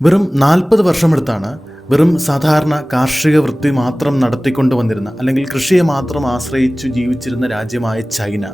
വെറും നാൽപ്പത് വർഷമെടുത്താണ് വെറും സാധാരണ കാർഷിക വൃത്തി മാത്രം നടത്തിക്കൊണ്ട് വന്നിരുന്ന അല്ലെങ്കിൽ കൃഷിയെ മാത്രം ആശ്രയിച്ചു ജീവിച്ചിരുന്ന രാജ്യമായ ചൈന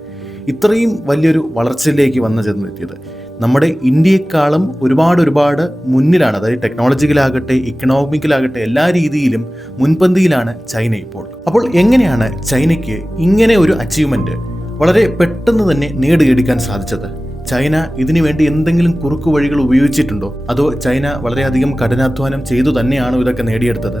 ഇത്രയും വലിയൊരു വളർച്ചയിലേക്ക് വന്നു ചെന്നെത്തിയത്. നമ്മുടെ ഇന്ത്യയെക്കാളും ഒരുപാട് ഒരുപാട് മുന്നിലാണ് അതായത് ടെക്നോളജിക്കലാകട്ടെ ഇക്കണോമിക്കലാകട്ടെ എല്ലാ രീതിയിലും മുൻപന്തിയിലാണ് ചൈന ഇപ്പോൾ. അപ്പോൾ എങ്ങനെയാണ് ചൈനയ്ക്ക് ഇങ്ങനെ ഒരു അച്ചീവ്മെന്റ് വളരെ പെട്ടെന്ന് തന്നെ നേടിയെടുക്കാൻ സാധിച്ചത്? ചൈന ഇതിനു വേണ്ടി എന്തെങ്കിലും കുറുക്കു വഴികൾ ഉപയോഗിച്ചിട്ടുണ്ടോ? അതോ ചൈന വളരെയധികം കഠിനാധ്വാനം ചെയ്തു തന്നെയാണോ ഇതൊക്കെ നേടിയെടുത്തത്?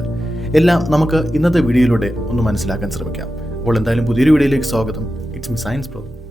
എല്ലാം നമുക്ക് ഇന്നത്തെ വീഡിയോയിലൂടെ ഒന്ന് മനസ്സിലാക്കാൻ ശ്രമിക്കാം. അപ്പോൾ എന്തായാലും പുതിയൊരു വീഡിയോയിലേക്ക് സ്വാഗതം. ഇറ്റ്സ് മി സയൻസ് പ്രോ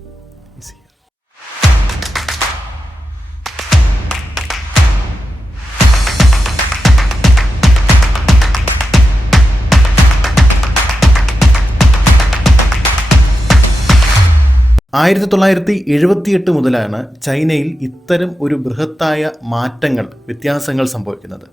ആയിരത്തി തൊള്ളായിരത്തി എഴുപത്തിയെട്ട് മുതലാണ് ചൈനയിൽ ഇത്തരം ഒരു ബൃഹത്തായ മാറ്റങ്ങൾ വ്യത്യാസങ്ങൾ സംഭവിക്കുന്നത്.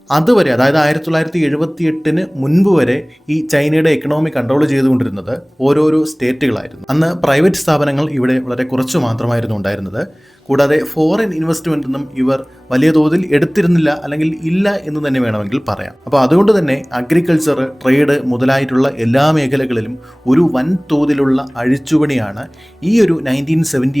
അതുവരെ അതായത് ആയിരത്തി തൊള്ളായിരത്തി എഴുപത്തി എട്ടിന് മുൻപ് വരെ ഈ ചൈനയുടെ എക്കണോമി കൺട്രോൾ ചെയ്തുകൊണ്ടിരുന്നത് ഓരോരോ സ്റ്റേറ്റുകളായിരുന്നു അന്ന് പ്രൈവറ്റ് സ്ഥാപനങ്ങൾ ഇവിടെ വളരെ കുറച്ച് മാത്രമായിരുന്നു ഉണ്ടായിരുന്നത്. കൂടാതെ ഫോറിൻ ഇൻവെസ്റ്റ്മെന്റ് ഒന്നും ഇവർ വലിയ തോതിൽ എടുത്തിരുന്നില്ല അല്ലെങ്കിൽ ഇല്ല എന്ന് തന്നെ വേണമെങ്കിൽ പറയാം. അപ്പോൾ അതുകൊണ്ട് തന്നെ അഗ്രികൾച്ചർ ട്രേഡ് മുതലായിട്ടുള്ള എല്ലാ മേഖലകളിലും ഒരു വൻ തോതിലുള്ള അഴിച്ചുപണിയാണ് ഈ ഒരു നയന്റീൻ സെവന്റി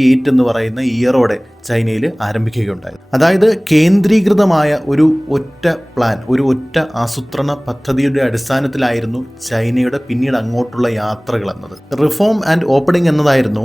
എയ്റ്റ് എന്ന് പറയുന്ന ഇയറോടെ ചൈനയിൽ ആരംഭിക്കുകയുണ്ടായത്. അതായത് കേന്ദ്രീകൃതമായ ഒരു ഒറ്റ പ്ലാൻ ഒരു ഒറ്റ ആസൂത്രണ പദ്ധതിയുടെ അടിസ്ഥാനത്തിലായിരുന്നു ചൈനയുടെ പിന്നീട് അങ്ങോട്ടുള്ള യാത്രകൾ എന്നത്. റിഫോം ആൻഡ് ഓപ്പണിംഗ് എന്നതായിരുന്നു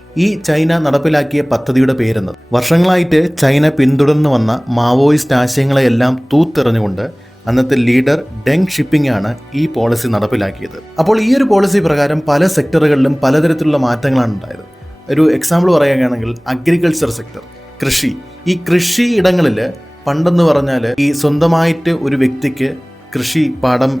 ഈ ചൈന നടപ്പിലാക്കിയ പദ്ധതിയുടെ പേരെന്നത്. വർഷങ്ങളായിട്ട് ചൈന പിന്തുടർന്നു വന്ന മാവോയിസ്റ്റ് ആശയങ്ങളെയെല്ലാം തൂത്തെറിഞ്ഞുകൊണ്ട് അന്നത്തെ ലീഡർ ഡെങ് ഷിപ്പിംഗ് ആണ് ഈ പോളിസി നടപ്പിലാക്കിയത്. അപ്പോൾ ഈ ഒരു പോളിസി പ്രകാരം പല സെക്ടറുകളിലും പലതരത്തിലുള്ള മാറ്റങ്ങളാണ് ഉണ്ടായത്. ഒരു എക്സാമ്പിൾ പറയുകയാണെങ്കിൽ അഗ്രികൾച്ചർ സെക്ടർ കൃഷി. ഈ കൃഷി ഇടങ്ങളിൽ പണ്ടെന്ന് പറഞ്ഞാൽ ഈ സ്വന്തമായിട്ട് ഒരു വ്യക്തിക്ക് കൃഷി പാടം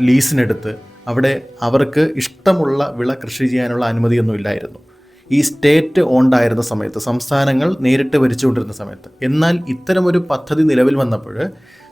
ലീസിനെടുത്ത് അവിടെ അവർക്ക് ഇഷ്ടമുള്ള വിള കൃഷി ചെയ്യാനുള്ള അനുമതിയൊന്നും ഇല്ലായിരുന്നു. ഈ സ്റ്റേറ്റ് ഓണ്ടായിരുന്ന സമയത്ത് സംസ്ഥാനങ്ങൾ നേരിട്ട് ഭരിച്ചുകൊണ്ടിരുന്ന സമയത്ത്. എന്നാൽ ഇത്തരമൊരു പദ്ധതി നിലവിൽ വന്നപ്പോൾ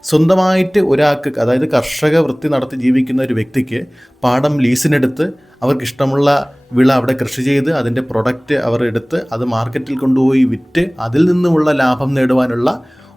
സ്വന്തമായിട്ട് ഒരാൾക്ക് അതായത് കർഷക വൃത്തി നടത്തി ജീവിക്കുന്ന ഒരു വ്യക്തിക്ക് പാടം ലീസിനെടുത്ത് അവർക്ക് ഇഷ്ടമുള്ള വിള അവിടെ കൃഷി ചെയ്ത് അതിന്റെ പ്രൊഡക്റ്റ് അവർ എടുത്ത് അത് മാർക്കറ്റിൽ കൊണ്ടുപോയി വിറ്റ് അതിൽ നിന്നുമുള്ള ലാഭം നേടുവാനുള്ള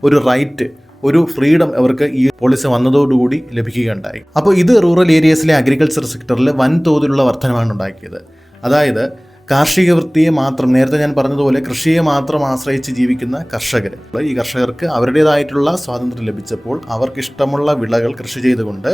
ഒരു റൈറ്റ് ഒരു ഫ്രീഡം അവർക്ക് ഈ പോളിസി വന്നതോടുകൂടി ലഭിക്കുകയുണ്ടായി. അപ്പോൾ ഇത് റൂറൽ ഏരിയസിലെ അഗ്രികൾച്ചർ സെക്ടറിൽ വൻതോതിലുള്ള വർധനമാണ് ഉണ്ടാക്കിയത്. അതായത് കാർഷിക വൃത്തിയെ മാത്രം നേരത്തെ ഞാൻ പറഞ്ഞതുപോലെ കൃഷിയെ മാത്രം ആശ്രയിച്ച് ജീവിക്കുന്ന കർഷകർ ഈ കർഷകർക്ക് അവരുടേതായിട്ടുള്ള സ്വാതന്ത്ര്യം ലഭിച്ചപ്പോൾ അവർക്കിഷ്ടമുള്ള വിളകൾ കൃഷി ചെയ്തുകൊണ്ട്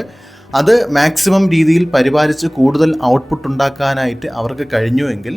അത് മാക്സിമം രീതിയിൽ പരിപാലിച്ച് കൂടുതൽ ഔട്ട്പുട്ട് ഉണ്ടാക്കാനായിട്ട് അവർക്ക് കഴിഞ്ഞുവെങ്കിൽ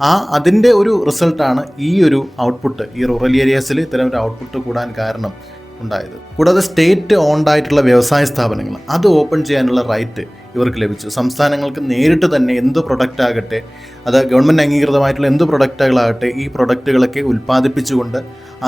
ആ അതിന്റെ ഒരു റിസൾട്ടാണ് ഈ ഒരു ഔട്ട്പുട്ട് ഈ റൂറൽ ഏരിയാസിൽ ഇത്തരം ഒരു ഔട്ട്പുട്ട് കൂടാൻ കാരണം. ഉണ്ടായത്. കൂടാതെ സ്റ്റേറ്റ് ഓൺഡ് ആയിട്ടുള്ള വ്യവസായ സ്ഥാപനങ്ങൾ അത് ഓപ്പൺ ചെയ്യാനുള്ള റൈറ്റ് ഇവർക്ക് ലഭിച്ചു. സംസ്ഥാനങ്ങൾക്ക് നേരിട്ട് തന്നെ എന്ത് പ്രൊഡക്റ്റ് ആകട്ടെ അത് ഗവൺമെന്റ് അംഗീകൃതമായിട്ടുള്ള എന്ത് പ്രൊഡക്റ്റുകളാകട്ടെ ഈ പ്രൊഡക്റ്റുകളൊക്കെ ഉൽപ്പാദിപ്പിച്ചുകൊണ്ട്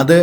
അത്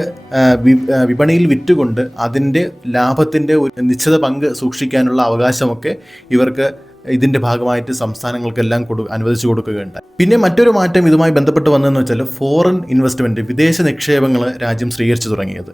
വിപണിയിൽ വിറ്റുകൊണ്ട് അതിന്റെ ലാഭത്തിന്റെ ഒരു നിശ്ചിത പങ്ക് സൂക്ഷിക്കാനുള്ള അവകാശമൊക്കെ ഇവർക്ക് ഇതിന്റെ ഭാഗമായിട്ട് സംസ്ഥാനങ്ങൾക്കെല്ലാം കൊടു അനുവദിച്ചു കൊടുക്കുകയുണ്ടായി. പിന്നെ മറ്റൊരു മാറ്റം ഇതുമായി ബന്ധപ്പെട്ട് വന്നതെന്ന് വെച്ചാൽ ഫോറിൻ ഇൻവെസ്റ്റ്മെന്റ് വിദേശ നിക്ഷേപങ്ങൾ രാജ്യം സ്വീകരിച്ചു തുടങ്ങിയത്.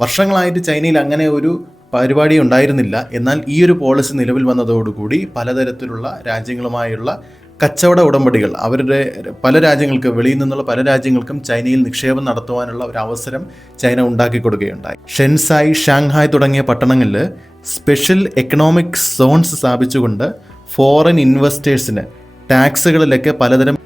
വർഷങ്ങളായിട്ട് ചൈനയിൽ അങ്ങനെ ഒരു പരിപാടി ഉണ്ടായിരുന്നില്ല. എന്നാൽ ഈ ഒരു പോളിസി നിലവിൽ വന്നതോടുകൂടി പലതരത്തിലുള്ള രാജ്യങ്ങളുമായുള്ള കച്ചവട ഉടമ്പടികൾ അവരുടെ പല രാജ്യങ്ങൾക്ക് വെളിയിൽ നിന്നുള്ള പല രാജ്യങ്ങൾക്കും ചൈനയിൽ നിക്ഷേപം നടത്തുവാനുള്ള ഒരു അവസരം ചൈന ഉണ്ടാക്കി കൊടുക്കുകയുണ്ടായി. ഷെൻസായി ഷാങ്ഹായ് തുടങ്ങിയ പട്ടണങ്ങളിൽ സ്പെഷ്യൽ എക്കണോമിക് സോൺസ് സ്ഥാപിച്ചുകൊണ്ട് ഫോറിൻ ഇൻവെസ്റ്റേഴ്സിന് ടാക്സുകളിലൊക്കെ പലതരം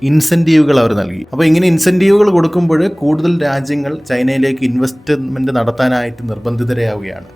ഇൻസെന്റീവുകൾ അവർ നൽകി. അപ്പോൾ ഇങ്ങനെ ഇൻസെന്റീവുകൾ കൊടുക്കുമ്പോൾ കൂടുതൽ രാജ്യങ്ങൾ ചൈനയിലേക്ക് ഇൻവെസ്റ്റ്മെന്റ് നടത്താനായിട്ട് നിർബന്ധിതരാവുകയാണ്.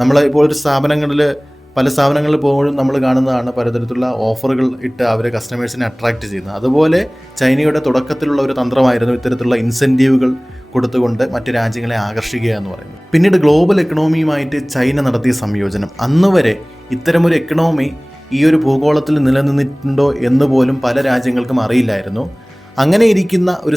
നമ്മൾ ഇപ്പോൾ ഒരു സ്ഥാപനങ്ങളിൽ പല സ്ഥാപനങ്ങളിൽ പോകുമ്പോഴും നമ്മൾ കാണുന്നതാണ് പലതരത്തിലുള്ള ഓഫറുകൾ ഇട്ട് അവരെ കസ്റ്റമേഴ്സിനെ അട്രാക്റ്റ് ചെയ്യുന്നത്. അതുപോലെ ചൈനയുടെ തുടക്കത്തിലുള്ള ഒരു തന്ത്രമായിരുന്നു ഇത്തരത്തിലുള്ള ഇൻസെന്റീവുകൾ കൊടുത്തുകൊണ്ട് മറ്റ് രാജ്യങ്ങളെ ആകർഷിക്കുക എന്ന് പറയുന്നത്. പിന്നീട് ഗ്ലോബൽ എക്കണോമിയുമായിട്ട് ചൈന നടത്തിയ സംയോജനം. അന്നുവരെ ഇത്തരമൊരു എക്കണോമി ഈ ഒരു ഭൂഗോളത്തിൽ നിലനിന്നിട്ടുണ്ടോ എന്ന് പോലും പല രാജ്യങ്ങൾക്കും അറിയില്ലായിരുന്നു. അങ്ങനെ ഇരിക്കുന്ന ഒരു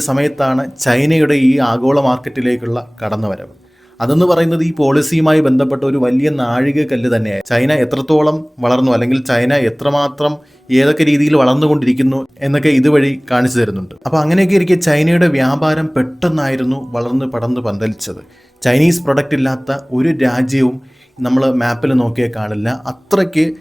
സമയത്താണ് ചൈനയുടെ ഈ ആഗോള മാർക്കറ്റിലേക്കുള്ള കടന്നുവരവ്. അതെന്ന് പറയുന്നത് ഈ പോളിസിയുമായി ബന്ധപ്പെട്ട ഒരു വലിയ നാഴികക്കല്ല് തന്നെയായി. ചൈന എത്രത്തോളം വളർന്നു അല്ലെങ്കിൽ ചൈന എത്രമാത്രം ഏതൊക്കെ രീതിയിൽ വളർന്നുകൊണ്ടിരിക്കുന്നു എന്നൊക്കെ ഇതുവഴി കാണിച്ചു തരുന്നുണ്ട്. അപ്പോൾ അങ്ങനെയൊക്കെ ഇരിക്കെ ചൈനയുടെ വ്യാപാരം പെട്ടെന്നായിരുന്നു വളർന്ന് പടർന്ന് പന്തലിച്ചത്. ചൈനീസ് പ്രൊഡക്റ്റ് ഇല്ലാത്ത ഒരു രാജ്യവും നമ്മൾ മാപ്പിൽ നോക്കിയേ കാണില്ല. അത്രയ്ക്ക്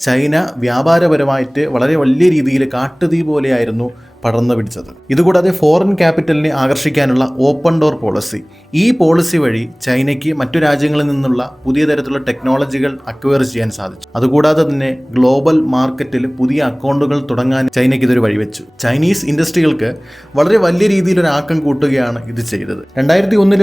ചൈന വ്യാപാരപരമായിട്ട് വളരെ വലിയ രീതിയിൽ കാട്ടുതീ പോലെയായിരുന്നു പടർന്നു പിടിച്ചത്. ഇതുകൂടാതെ ഫോറിൻ ക്യാപിറ്റലിനെ ആകർഷിക്കാനുള്ള ഓപ്പൺ ഡോർ പോളിസി ഈ പോളിസി വഴി ചൈനയ്ക്ക് മറ്റു രാജ്യങ്ങളിൽ നിന്നുള്ള പുതിയ തരത്തിലുള്ള ടെക്നോളജികൾ അക്വയർ ചെയ്യാൻ സാധിച്ചു. അതുകൂടാതെ തന്നെ ഗ്ലോബൽ മാർക്കറ്റിൽ പുതിയ അക്കൗണ്ടുകൾ തുടങ്ങാൻ ചൈനയ്ക്ക് ഇതൊരു വഴിവെച്ചു. ചൈനീസ് ഇൻഡസ്ട്രികൾക്ക് വളരെ വലിയ രീതിയിൽ ഒരു ആക്കം കൂട്ടുകയാണ് ഇത് ചെയ്തത്. രണ്ടായിരത്തി ഒന്നിൽ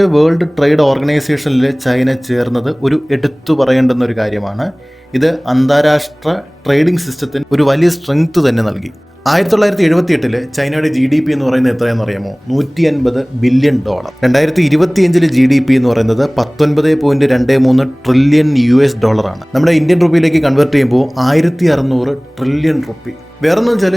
വേൾഡ് ട്രേഡ് ഓർഗനൈസേഷനിൽ ചൈന ചേർന്നത് ഒരു എടുത്തു പറയേണ്ടുന്ന ഒരു കാര്യമാണ്. ഇത് അന്താരാഷ്ട്ര ട്രേഡിംഗ് സിസ്റ്റത്തിന് ഒരു വലിയ സ്ട്രെങ്ത് തന്നെ നൽകി. ആയിരത്തി തൊള്ളായിരത്തി എഴുപത്തി എട്ടിൽ ചൈനയുടെ ജി ഡി പി എന്ന് പറയുന്നത് എത്രയാണെന്ന് അറിയാമോ നൂറ്റി അൻപത് ബില്യൺ ഡോളർ. രണ്ടായിരത്തി ഇരുപത്തിയഞ്ചിൽ ജി ഡി പി എന്ന് പറയുന്നത് പത്തൊൻപത് പോയിന്റ് രണ്ട് മൂന്ന് ട്രില്യൺ യു എസ് ഡോളറാണ്. നമ്മുടെ ഇന്ത്യൻ റുപ്പിയിലേക്ക് കൺവേർട്ട് ചെയ്യുമ്പോൾ ആയിരത്തി അറുന്നൂറ് ട്രില്യൺ റുപ്പി. വേറെന്ന് വെച്ചാൽ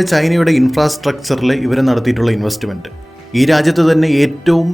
ചൈനയുടെ ഇൻഫ്രാസ്ട്രക്ചറിൽ ഇവർ നടത്തിയിട്ടുള്ള ഇൻവെസ്റ്റ്മെന്റ് ഈ രാജ്യത്ത് തന്നെ ഏറ്റവും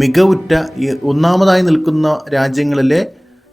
മികവുറ്റ ഒന്നാമതായി നിൽക്കുന്ന രാജ്യങ്ങളിലെ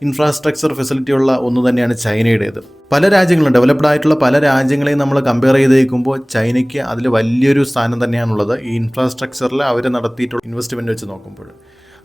ഇൻഫ്രാസ്ട്രക്ചർ ഫെസിലിറ്റി ഉള്ള ഒന്ന് തന്നെയാണ് ചൈനയുടേത്. പല രാജ്യങ്ങളും ഡെവലപ്ഡ് ആയിട്ടുള്ള പല രാജ്യങ്ങളെയും നമ്മൾ കമ്പയർ ചെയ്ത് നോക്കുമ്പോൾ ചൈനയ്ക്ക് അതിൽ വലിയൊരു സ്ഥാനം തന്നെയാണുള്ളത്. ഈ ഇൻഫ്രാസ്ട്രക്ചറിൽ അവർ നടത്തിയിട്ടുള്ള ഇൻവെസ്റ്റ്മെന്റ് വെച്ച് നോക്കുമ്പോൾ.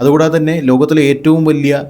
അതുകൂടാതെ തന്നെ ലോകത്തിലെ ഏറ്റവും വലിയ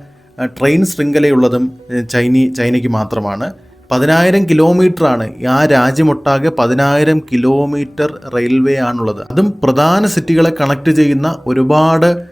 ട്രെയിൻ ശൃംഖലയുള്ളതും ചൈനീ ചൈനി ചൈനയ്ക്ക് മാത്രമാണ്. പതിനായിരം കിലോമീറ്ററാണ് ആ രാജ്യമൊട്ടാകെ പതിനായിരം കിലോമീറ്റർ റെയിൽവേ ആണുള്ളത്. അതും പ്രധാന സിറ്റികളെ കണക്ട് ചെയ്യുന്ന ഒരുപാട്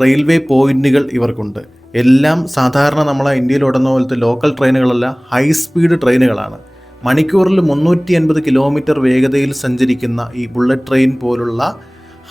റെയിൽവേ പോയിന്റുകൾ ഇവർക്കുണ്ട്. എല്ലാം സാധാരണ നമ്മളെ ഇന്ത്യയിൽ ഓടുന്ന പോലത്തെ ലോക്കൽ ട്രെയിനുകളല്ല ഹൈ സ്പീഡ് ട്രെയിനുകളാണ് മണിക്കൂറിൽ മുന്നൂറ്റി അൻപത് കിലോമീറ്റർ വേഗതയിൽ സഞ്ചരിക്കുന്ന ഈ ബുള്ളറ്റ് ട്രെയിൻ പോലുള്ള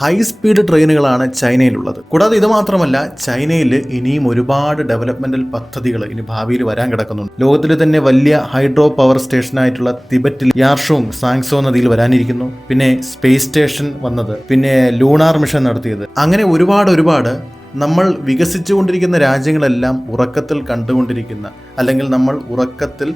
ഹൈ സ്പീഡ് ട്രെയിനുകളാണ് ചൈനയിലുള്ളത്. കൂടാതെ ഇത് മാത്രമല്ല ചൈനയിൽ ഇനിയും ഒരുപാട് ഡെവലപ്മെന്റൽ പദ്ധതികൾ ഇനി ഭാവിയിൽ വരാൻ കിടക്കുന്നുണ്ട്. ലോകത്തിലെ തന്നെ വലിയ ഹൈഡ്രോ പവർ സ്റ്റേഷനായിട്ടുള്ള തിബറ്റിൽ യാർഷോങ് സാങ്സോ നദിയിൽ വരാനിരിക്കുന്നു. പിന്നെ സ്പേസ് സ്റ്റേഷൻ വന്നത് പിന്നെ ലൂണാർ മിഷൻ നടത്തിയത്. അങ്ങനെ ഒരുപാട് ഒരുപാട് നമ്മൾ വികസിച്ചുകൊണ്ടിരിക്കുന്ന രാജ്യങ്ങളെല്ലാം ഉറക്കത്തിൽ കണ്ടുകൊണ്ടിരിക്കുന്ന അല്ലെങ്കിൽ നമ്മൾ ഉറക്കത്തിൽ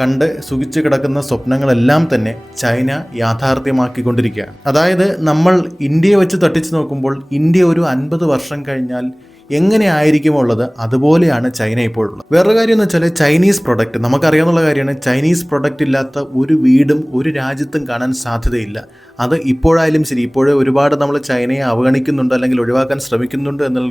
കണ്ട് സുഖിച്ചു കിടക്കുന്ന സ്വപ്നങ്ങളെല്ലാം തന്നെ ചൈന യാഥാർത്ഥ്യമാക്കിക്കൊണ്ടിരിക്കുകയാണ്. അതായത് നമ്മൾ ഇന്ത്യയെ വെച്ച് തട്ടിച്ചു നോക്കുമ്പോൾ ഇന്ത്യ ഒരു അൻപത് വർഷം കഴിഞ്ഞാൽ എങ്ങനെ ആയിരിക്കും ഉള്ളത് അതുപോലെയാണ് ചൈന ഇപ്പോഴുള്ളത് വേറൊരു കാര്യം എന്ന് വെച്ചാൽ ചൈനീസ് പ്രൊഡക്റ്റ് നമുക്കറിയാവുന്ന കാര്യമാണ് ചൈനീസ് പ്രൊഡക്റ്റ് ഇല്ലാത്ത ഒരു വീടും ഒരു രാജ്യത്തും കാണാൻ സാധ്യതയില്ല. അത് ഇപ്പോഴായാലും ശരി ഇപ്പോഴേ ഒരുപാട് നമ്മൾ ചൈനയെ അവഗണിക്കുന്നുണ്ട് അല്ലെങ്കിൽ ഒഴിവാക്കാൻ ശ്രമിക്കുന്നുണ്ട് എന്നാൽ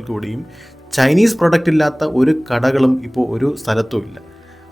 കൂടിയും ചൈനീസ് പ്രൊഡക്റ്റ് ഇല്ലാത്ത ഒരു കടകളും ഇപ്പോൾ ഒരു സ്ഥലത്തും ഇല്ല.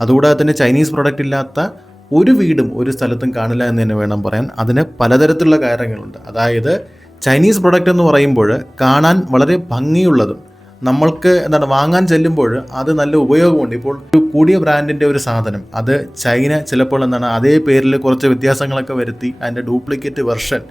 അതുകൂടാതെ തന്നെ ചൈനീസ് പ്രൊഡക്റ്റ് ഇല്ലാത്ത ഒരു വീടും ഒരു സ്ഥലത്തും കാണില്ല എന്ന് തന്നെ വേണം പറയാൻ. അതിന് പലതരത്തിലുള്ള കാര്യങ്ങളുണ്ട് അതായത് ചൈനീസ് പ്രൊഡക്റ്റ് എന്ന് പറയുമ്പോൾ കാണാൻ വളരെ ഭംഗിയുള്ളതും നമ്മൾക്ക് എന്താണ് വാങ്ങാൻ ചെല്ലുമ്പോൾ അത് നല്ല ഉപയോഗമുണ്ട്. ഇപ്പോൾ ഒരു കൂടിയ ബ്രാൻഡിന്റെ ഒരു സാധനം അത് ചൈന ചിലപ്പോൾ എന്താണ് അതേ പേരിൽ കുറച്ച് വ്യത്യാസങ്ങളൊക്കെ വരുത്തി അതിന്റെ ഡ്യൂപ്ലിക്കേറ്റ് വെർഷൻ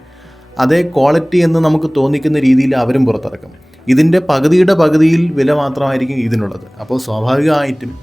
അതേ ക്വാളിറ്റി എന്ന് നമുക്ക് തോന്നിക്കുന്ന രീതിയിൽ അവരും പുറത്തിറക്കും. ഇതിന്റെ പകുതിയുടെ പകുതിയിൽ വില മാത്രമായിരിക്കും ഇതിനുള്ളത്. അപ്പോൾ സ്വാഭാവികമായിട്ടും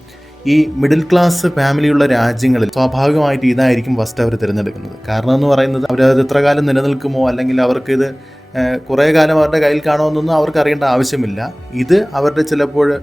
ഈ മിഡിൽ ക്ലാസ് ഫാമിലിയുള്ള രാജ്യങ്ങളിൽ സ്വാഭാവികമായിട്ട് ഇതായിരിക്കും ഫസ്റ്റ് അവർ തിരഞ്ഞെടുക്കുന്നത്. കാരണം എന്ന് പറയുന്നത് അവർ അത് എത്ര കാലം നിലനിൽക്കുമോ അല്ലെങ്കിൽ അവർക്ക് ഇത് കുറേ കാലം അവരുടെ കയ്യിൽ കാണുമെന്നൊന്നും അവർക്ക് അറിയേണ്ട ആവശ്യമില്ല. ഇത് അവരുടെ ചിലപ്പോൾ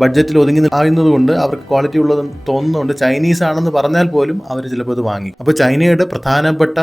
ബഡ്ജറ്റിൽ ഒതുങ്ങി ആയുന്നതുകൊണ്ട് അവർക്ക് ക്വാളിറ്റി ഉള്ളതും തോന്നുന്നുണ്ട്. ചൈനീസ് ആണെന്ന് പറഞ്ഞാൽ പോലും അവർ ചിലപ്പോൾ ഇത് വാങ്ങി. അപ്പോൾ ചൈനയുടെ പ്രധാനപ്പെട്ട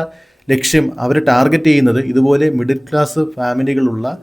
ലക്ഷ്യം അവർ ടാർഗറ്റ് ചെയ്യുന്നത് ഇതുപോലെ മിഡിൽ ക്ലാസ് ഫാമിലികളുള്ള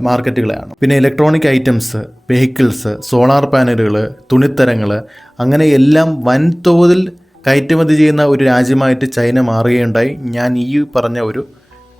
മാർക്കറ്റുകളെയാണ് പിന്നെ ഇലക്ട്രോണിക് ഐറ്റംസ് വെഹിക്കിൾസ് സോളാർ പാനലുകൾ തുണിത്തരങ്ങൾ അങ്ങനെ എല്ലാം വൻതോതിൽ കയറ്റുമതി ചെയ്യുന്ന ഒരു രാജ്യമായിട്ട് ചൈന മാറുകയുണ്ടായി. ഞാൻ ഈ പറഞ്ഞ ഒരു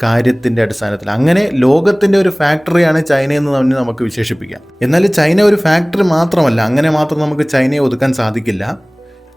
കാര്യത്തിന്റെ അടിസ്ഥാനത്തിൽ. അങ്ങനെ ലോകത്തിന്റെ ഒരു ഫാക്ടറിയാണ് ചൈന എന്ന് തന്നെ നമുക്ക് വിശേഷിപ്പിക്കാം. എന്നാൽ ചൈന ഒരു ഫാക്ടറി മാത്രമല്ല അങ്ങനെ മാത്രം നമുക്ക് ചൈനയെ ഒതുക്കാൻ സാധിക്കില്ല.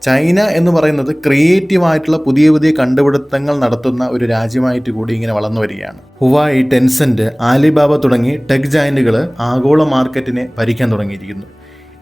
ചൈന എന്ന് പറയുന്നത് ക്രിയേറ്റീവായിട്ടുള്ള പുതിയ പുതിയ കണ്ടുപിടുത്തങ്ങൾ നടത്തുന്ന ഒരു രാജ്യമായിട്ട് കൂടി ഇങ്ങനെ വളർന്നു വരികയാണ്. ഹുവായി ടെൻസെന്റ് ആലിബാബ തുടങ്ങി ടെക് ജയന്റുകൾ ആഗോള മാർക്കറ്റിനെ ഭരിക്കാൻ തുടങ്ങിയിരിക്കുന്നു.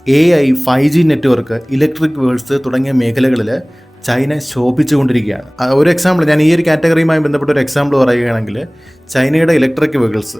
A I five G network electric worlds തുടങ്ങിയ മേഖലകളിൽ ചൈന ശോഭിച്ചുകൊണ്ടിരിക്കുകയാണ്. ഒരു എക്സാമ്പിൾ ഞാൻ ഈ ഒരു കാറ്റഗറിയുമായി ബന്ധപ്പെട്ട ഒരു എക്സാമ്പിൾ പറയുകയാണെങ്കിൽ ചൈനയുടെ ഇലക്ട്രിക് വെഹിക്കിൾസ്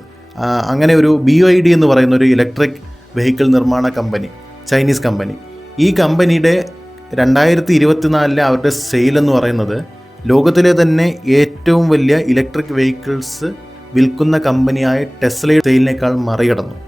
അങ്ങനെ ഒരു ബി ഐ ഡി എന്ന് പറയുന്ന ഒരു ഇലക്ട്രിക് വെഹിക്കിൾ നിർമ്മാണ കമ്പനി ചൈനീസ് കമ്പനി ഈ കമ്പനിയുടെ രണ്ടായിരത്തി ഇരുപത്തിനാലിലെ അവരുടെ സെയിൽ എന്ന് പറയുന്നത് ലോകത്തിലെ തന്നെ ഏറ്റവും വലിയ ഇലക്ട്രിക് വെഹിക്കിൾസ് വിൽക്കുന്ന കമ്പനിയായ ടെസ്ലയുടെ സെയിലിനേക്കാൾ മറികടന്നു.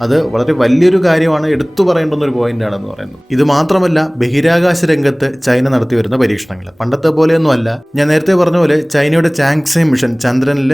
അത് വളരെ വലിയൊരു കാര്യമാണ് എടുത്തു പറയേണ്ടുന്ന ഒരു പോയിന്റാണെന്ന് പറയുന്നത്. ഇത് മാത്രമല്ല ബഹിരാകാശ രംഗത്ത് ചൈന നടത്തി വരുന്ന പരീക്ഷണങ്ങൾ. പണ്ടത്തെ പോലെയൊന്നും അല്ല. ഞാൻ നേരത്തെ പറഞ്ഞ പോലെ ചൈനയുടെ ചാങ്സെ മിഷൻ ചന്ദ്രനിൽ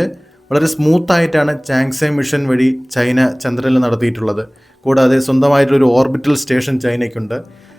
വളരെ സ്മൂത്തായിട്ടാണ് ചാങ്സെ മിഷൻ വഴി ചൈന ചന്ദ്രനിൽ നടത്തിയിട്ടുള്ളത്. കൂടാതെ സ്വന്തമായിട്ടൊരു ഓർബിറ്റൽ സ്റ്റേഷൻ ചൈനയ്ക്കുണ്ട്.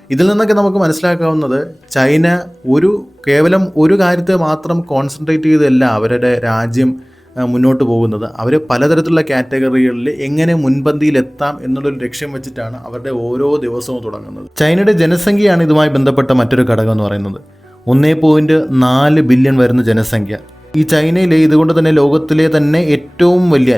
ഇതിൽ നിന്നൊക്കെ നമുക്ക് മനസ്സിലാക്കാവുന്നത് ചൈന ഒരു കേവലം ഒരു കാര്യത്തെ മാത്രം കോൺസെൻട്രേറ്റ് ചെയ്തല്ല അവരുടെ രാജ്യം മുന്നോട്ട് പോകുന്നത്. അവർ പലതരത്തിലുള്ള കാറ്റഗറികളിൽ എങ്ങനെ മുൻപന്തിയിലെത്താം എന്നുള്ളൊരു ലക്ഷ്യം വെച്ചിട്ടാണ് അവരുടെ ഓരോ ദിവസവും തുടങ്ങുന്നത്. ചൈനയുടെ ജനസംഖ്യയാണ് ഇതുമായി ബന്ധപ്പെട്ട മറ്റൊരു ഘടകം എന്ന് പറയുന്നത്. ഒന്നേ പോയിന്റ് നാല് ബില്യൺ വരുന്ന ജനസംഖ്യ. ഈ ചൈനയിലെ ഇതുകൊണ്ട് തന്നെ ലോകത്തിലെ തന്നെ ഏറ്റവും വലിയ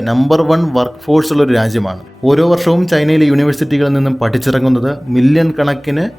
നമ്പർ വൺ വർക്ക് ഫോഴ്സ് ഉള്ള ഒരു രാജ്യമാണ്. ഓരോ വർഷവും ചൈനയിലെ യൂണിവേഴ്സിറ്റികളിൽ നിന്നും പഠിച്ചിറങ്ങുന്നത് മില്യൺ കണക്കിന്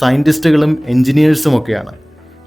സയന്റിസ്റ്റുകളും എഞ്ചിനീയേഴ്സും ഒക്കെയാണ്.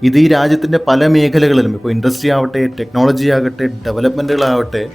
ഇത് ഈ രാജ്യത്തിന്റെ പല മേഖലകളിലും ഇപ്പോൾ ഇൻഡസ്ട്രി ആവട്ടെ ടെക്നോളജി ആകട്ടെ ഡെവലപ്മെന്റുകളാവട്ടെ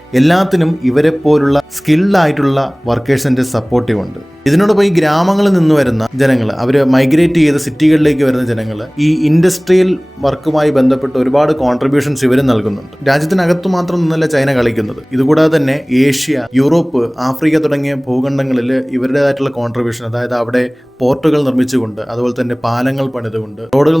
എല്ലാത്തിനും ഇവരെ പോലുള്ള സ്കിൽഡായിട്ടുള്ള വർക്കേഴ്സിന്റെ സപ്പോർട്ടീവ് ഉണ്ട്. ഇതിനോടൊപ്പം ഈ ഗ്രാമങ്ങളിൽ നിന്ന് വരുന്ന ജനങ്ങൾ അവർ മൈഗ്രേറ്റ് ചെയ്ത് സിറ്റികളിലേക്ക് വരുന്ന ജനങ്ങൾ ഈ ഇൻഡസ്ട്രിയൽ വർക്കുമായി ബന്ധപ്പെട്ട് ഒരുപാട് കോൺട്രിബ്യൂഷൻസ് ഇവരും നൽകുന്നുണ്ട്. രാജ്യത്തിനകത്ത് മാത്രം നിന്നല്ല ചൈന കളിക്കുന്നത്. ഇതുകൂടാതെ തന്നെ ഏഷ്യ യൂറോപ്പ് ആഫ്രിക്ക തുടങ്ങിയ ഭൂഖണ്ഡങ്ങളിൽ ഇവരുടേതായിട്ടുള്ള കോൺട്രിബ്യൂഷൻ അതായത് അവിടെ പോർട്ടുകൾ നിർമ്മിച്ചുകൊണ്ട് അതുപോലെ തന്നെ പാലങ്ങൾ പണിതുകൊണ്ട് റോഡുകൾ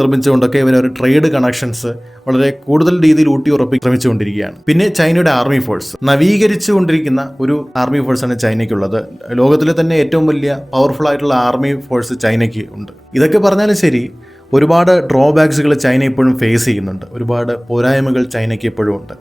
നിർമ്മിച്ചുകൊണ്ടൊക്കെ ഇവർ ഒരു ട്രേഡ് കണക്ഷൻസ് വളരെ കൂടുതൽ രീതിയിൽ ഊട്ടി ഉറപ്പി ശ്രമിച്ചുകൊണ്ടിരിക്കുകയാണ്. പിന്നെ ചൈനയുടെ ആർമി ഫോഴ്സ് നവീകരിച്ചുകൊണ്ടിരിക്കുന്ന ഒരു ആർമി ഫോഴ്സാണ് ചൈനയ്ക്കുള്ളത്. ലോകത്തിലെ തന്നെ ഏറ്റവും വലിയ പവർഫുൾ ആയിട്ടുള്ള ആർമി ഫോഴ്സ് ചൈനയ്ക്ക് ഉണ്ട്. ഇതൊക്കെ പറഞ്ഞാലും ശരി ഒരുപാട് ഡ്രോബാക്സുകൾ ചൈന ഇപ്പോഴും ഫേസ് ചെയ്യുന്നുണ്ട്. ഒരുപാട് പോരായ്മകൾ ചൈനയ്ക്ക് ഇപ്പോഴും ഉണ്ട്.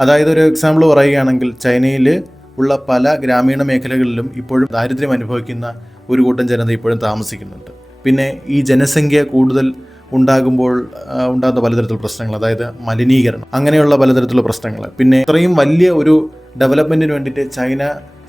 അതായത് ഒരു എക്സാമ്പിൾ പറയുകയാണെങ്കിൽ ചൈനയിൽ ഉള്ള പല ഗ്രാമീണ മേഖലകളിലും ഇപ്പോഴും ദാരിദ്ര്യം അനുഭവിക്കുന്ന ഒരു കൂട്ടം ജനത ഇപ്പോഴും താമസിക്കുന്നുണ്ട്. പിന്നെ ഈ ജനസംഖ്യ കൂടുതൽ ഉണ്ടാകുമ്പോൾ ഉണ്ടാകുന്ന പലതരത്തിലുള്ള പ്രശ്നങ്ങൾ അതായത് മലിനീകരണം അങ്ങനെയുള്ള പലതരത്തിലുള്ള പ്രശ്നങ്ങൾ. പിന്നെ ഇത്രയും വലിയ ഒരു ഡെവലപ്മെന്റിന് വേണ്ടിയിട്ട് ചൈന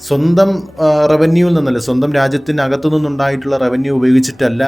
സ്വന്തം റവന്യൂവിൽ നിന്നല്ല സ്വന്തം രാജ്യത്തിനകത്തു നിന്നുണ്ടായിട്ടുള്ള റവന്യൂ ഉപയോഗിച്ചിട്ടല്ല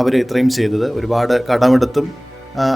അവർ ഇത്രയും ചെയ്തത്. ഒരുപാട് കടമെടുത്തും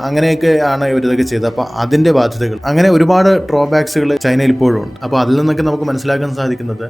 അങ്ങനെയൊക്കെ ആണ് ഇവരിതൊക്കെ ചെയ്തത്. അപ്പോൾ അതിന്റെ ബാധ്യതകൾ. അങ്ങനെ ഒരുപാട് ഡ്രോബാക്സുകൾ ചൈനയിൽ ഇപ്പോഴും ഉണ്ട്. അപ്പോൾ അതിൽ നിന്നൊക്കെ നമുക്ക് മനസ്സിലാക്കാൻ സാധിക്കുന്നത്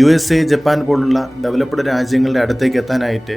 യു എസ് എ ജപ്പാൻ പോലുള്ള ഡെവലപ്ഡ് രാജ്യങ്ങളുടെ അടുത്തേക്ക് എത്താനായിട്ട്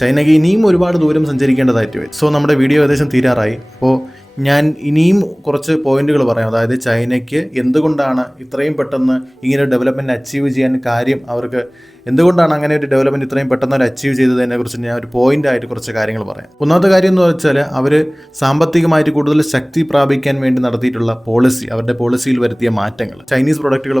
ചൈനയ്ക്ക് ഇനിയും ഒരുപാട് ദൂരം സഞ്ചരിക്കേണ്ടതായിട്ട് വരും. സോ നമ്മുടെ വീഡിയോ ഏകദേശം തീരാറായി. അപ്പോൾ ഞാൻ ഇനിയും കുറച്ച് പോയിന്റുകൾ പറയാം. അതായത് ചൈനയ്ക്ക് എന്തുകൊണ്ടാണ് ഇത്രയും പെട്ടെന്ന് ഇങ്ങനെ ഡെവലപ്മെന്റ് അച്ചീവ് ചെയ്യാൻ കാര്യം അവർക്ക് എന്തുകൊണ്ടാണ് അങ്ങനെ ഒരു ഡെവലപ്മെന്റ് ഇത്രയും പെട്ടെന്ന് അവർ അച്ചീവ് ചെയ്തതിനെ കുറിച്ച് ഞാൻ ഒരു പോയിന്റ് ആയിട്ട് കുറച്ച് കാര്യങ്ങൾ പറയാം. ഒന്നാമത്തെ കാര്യം എന്ന് വെച്ചാൽ അവർ സാമ്പത്തികമായിട്ട് കൂടുതൽ ശക്തി പ്രാപിക്കാൻ വേണ്ടി നടത്തിയിട്ടുള്ള പോളിസി അവരുടെ പോളിസിയിൽ വരുത്തിയ മാറ്റങ്ങൾ. ചൈനീസ് പ്രൊഡക്റ്റുകൾ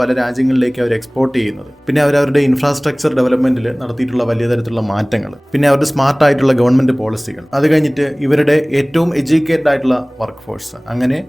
പല രാജ്യങ്ങളിലേക്ക് അവർ എക്സ്പോർട്ട് ചെയ്യുന്നത്. പിന്നെ അവർ അവരുടെ ഇൻഫ്രാസ്ട്രക്ചർ ഡെവലപ്മെന്റിൽ നടത്തിയിട്ടുള്ള വലിയ തരത്തിലുള്ള മാറ്റങ്ങൾ. പിന്നെ അവരുടെ സ്മാർട്ട് ആയിട്ടുള്ള ഗവൺമെന്റ് പോളിസികൾ അത് കഴിഞ്ഞിട്ട് ഇവരുടെ ഏറ്റവും എഡ്യൂക്കേറ്റഡ് ആയിട്ടുള്ള വർക്ക് ഫോഴ്സ് അങ്ങനെ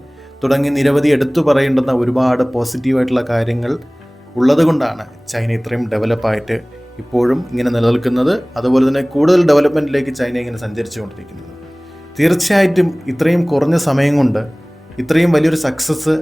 തുടങ്ങി നിരവധി എടുത്തു പറയേണ്ടുന്ന ഒരുപാട് പോസിറ്റീവായിട്ടുള്ള കാര്യങ്ങൾ ഉള്ളതുകൊണ്ടാണ് ചൈന ഇത്രയും ഡെവലപ്പായിട്ട് ഇപ്പോഴും ഇങ്ങനെ നിലനിൽക്കുന്നത്. അതുപോലെ തന്നെ കൂടുതൽ ഡെവലപ്മെന്റിലേക്ക് ചൈന ഇങ്ങനെ സഞ്ചരിച്ചുകൊണ്ടിരിക്കുന്നത്. തീർച്ചയായിട്ടും ഇത്രയും കുറഞ്ഞ സമയം കൊണ്ട് ഇത്രയും വലിയൊരു സക്സസ്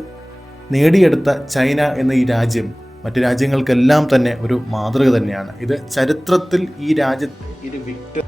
നേടിയെടുത്ത ചൈന എന്ന ഈ രാജ്യം മറ്റ് രാജ്യങ്ങൾക്കെല്ലാം തന്നെ ഒരു മാതൃക തന്നെയാണ്. ഇത് ചരിത്രത്തിൽ ഈ രാജ്യത്തെ ഒരു വിക്ടർ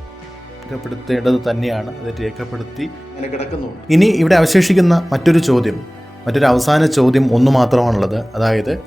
രേഖപ്പെടുത്തേണ്ടത് തന്നെയാണ്. അത് രേഖപ്പെടുത്തി അങ്ങനെ കിടക്കുന്നു ഇനി ഇവിടെ അവശേഷിക്കുന്ന മറ്റൊരു ചോദ്യം മറ്റൊരു അവസാന ചോദ്യം ഒന്ന് മാത്രമാണുള്ളത്. അതായത്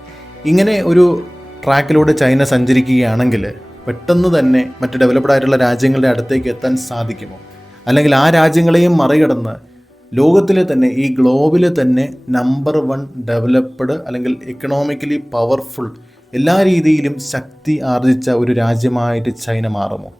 ഇങ്ങനെ ഒരു ട്രാക്കിലൂടെ ചൈന സഞ്ചരിക്കുകയാണെങ്കിൽ പെട്ടെന്ന് തന്നെ മറ്റ് ഡെവലപ്ഡ് ആയിട്ടുള്ള രാജ്യങ്ങളുടെ അടുത്തേക്ക് എത്താൻ സാധിക്കുമോ? അല്ലെങ്കിൽ ആ രാജ്യങ്ങളെയും മറികടന്ന് ലോകത്തിലെ തന്നെ ഈ ഗ്ലോബിലെ തന്നെ നമ്പർ വൺ ഡെവലപ്ഡ് അല്ലെങ്കിൽ എക്കണോമിക്കലി പവർഫുൾ എല്ലാ രീതിയിലും ശക്തി ആർജിച്ച ഒരു രാജ്യമായിട്ട് ചൈന മാറുമോ?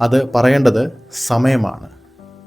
അത് പറയേണ്ടത് സമയമാണ്.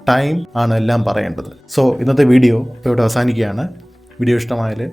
ടൈം ആണ് എല്ലാം പറയേണ്ടത്. സോ ഇന്നത്തെ വീഡിയോ ഇപ്പോൾ ഇവിടെ അവസാനിക്കുകയാണ്. വീഡിയോ ഇഷ്ടമായാൽ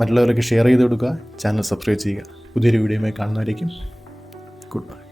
മറ്റുള്ളവർക്ക് ഷെയർ ചെയ്ത് കൊടുക്കുക. ചാനൽ സബ്സ്ക്രൈബ് ചെയ്യുക. പുതിയൊരു വീഡിയോയുമായി കാണുന്നവരേക്കും ഗുഡ് ബൈ